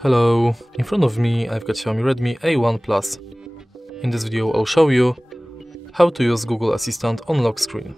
Hello, in front of me I've got Xiaomi Redmi A1 Plus. In this video I'll show you how to use Google Assistant on lock screen.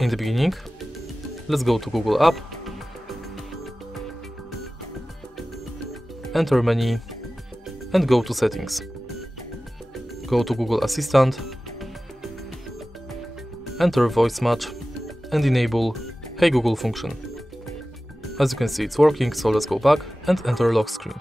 In the beginning, let's go to Google app, enter menu and go to settings. Go to Google Assistant, enter voice match and enable Hey Google function. As you can see it's working, so let's go back and enter lock screen.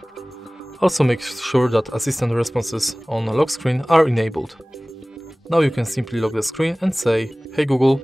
Also make sure that assistant responses on a lock screen are enabled. Now you can simply lock the screen and say Hey Google.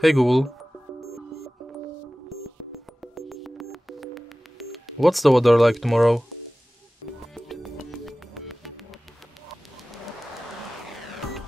Hey Google. What's the weather like tomorrow?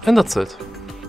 And that's it.